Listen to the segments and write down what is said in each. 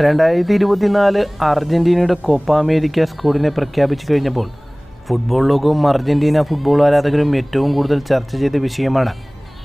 രണ്ടായിരത്തി ഇരുപത്തിനാല് അർജന്റീനയുടെ കോപ്പ അമേരിക്ക സ്ക്വാഡിനെ പ്രഖ്യാപിച്ചു കഴിഞ്ഞപ്പോൾ ഫുട്ബോൾ ലോകവും അർജന്റീന ഫുട്ബോൾ ആരാധകരും ഏറ്റവും കൂടുതൽ ചർച്ച ചെയ്ത വിഷയമാണ്.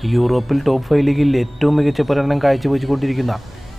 യൂറോപ്പിൽ ടോപ്പ് ഫൈവ് ലീഗിൽ ഏറ്റവും മികച്ച പ്രകടനം കാഴ്ചവെച്ചുകൊണ്ടിരിക്കുന്ന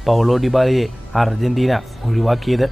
പൗളോ ഡിബാലയെ അർജന്റീന ഒഴിവാക്കിയത്.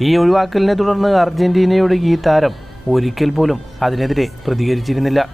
ഈ ഒഴിവാക്കലിനെ തുടർന്ന് അർജന്റീനയുടെ ഈ താരം ഒരിക്കൽ പോലും അതിനെതിരെ പ്രതികരിച്ചിരുന്നില്ല.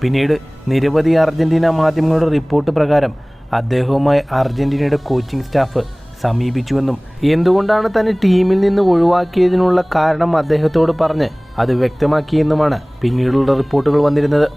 പിന്നീട് നിരവധി അർജന്റീന മാധ്യമങ്ങളുടെ റിപ്പോർട്ട് പ്രകാരം അദ്ദേഹവുമായി അർജന്റീനയുടെ കോച്ചിംഗ് സ്റ്റാഫ് സമീപിച്ചുവെന്നും. എന്തുകൊണ്ടാണ് തന്നെ ടീമിൽ നിന്ന് ഒഴിവാക്കിയതിനുള്ള കാരണം അദ്ദേഹത്തോട് പറഞ്ഞ് അത് വ്യക്തമാക്കിയെന്നുമാണ് പിന്നീടുള്ള റിപ്പോർട്ടുകൾ വന്നിരുന്നത്.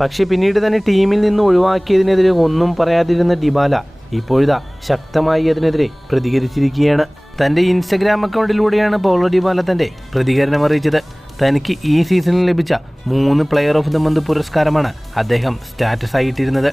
പക്ഷേ പിന്നീട് തന്നെ ടീമിൽ നിന്ന് ഒഴിവാക്കിയതിനെതിരെ ഒന്നും പറയാതിരുന്ന ഡിബാല ഇപ്പോഴിതാ ശക്തമായി അതിനെതിരെ പ്രതികരിച്ചിരിക്കുകയാണ്. തന്റെ ഇൻസ്റ്റഗ്രാം അക്കൗണ്ടിലൂടെയാണ് പൗളോ ഡിബാല തന്റെ പ്രതികരണം അറിയിച്ചത്. തനിക്ക് ഈ സീസണിൽ ലഭിച്ച മൂന്ന് പ്ലെയർ ഓഫ് ദ മന്ത് പുരസ്കാരമാണ് അദ്ദേഹം സ്റ്റാറ്റസ് ആയിട്ടിരുന്നത്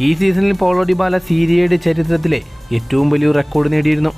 ഈ സീസണിൽ പോളോ ഡിബാല സീരിയയുടെ ചരിത്രത്തിലെ ഏറ്റവും വലിയ റെക്കോർഡ് നേടിയിരുന്നു.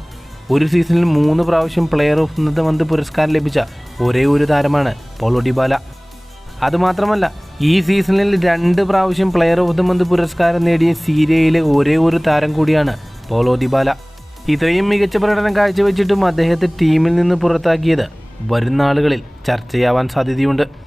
ഒരു സീസണിൽ മൂന്ന് പ്രാവശ്യം പ്ലെയർ ഓഫ് ദ മന്ത് പുരസ്കാരം ലഭിച്ച ഒരേ ഒരു താരമാണ് പോളോ ഡിബാല. അതുമാത്രമല്ല ഈ സീസണിൽ രണ്ട് പ്രാവശ്യം പ്ലെയർ ഓഫ് ദ മന്ത് പുരസ്കാരം നേടിയ സീരിയയിലെ ഒരേ ഒരു താരം കൂടിയാണ് പോളോ ദിബാല ഇത്രയും മികച്ച പ്രകടനം കാഴ്ചവെച്ചിട്ടും അദ്ദേഹത്തെ ടീമിൽ നിന്ന് പുറത്താക്കിയത് വരും നാളുകളിൽ ചർച്ചയാവാൻ സാധ്യതയുണ്ട്.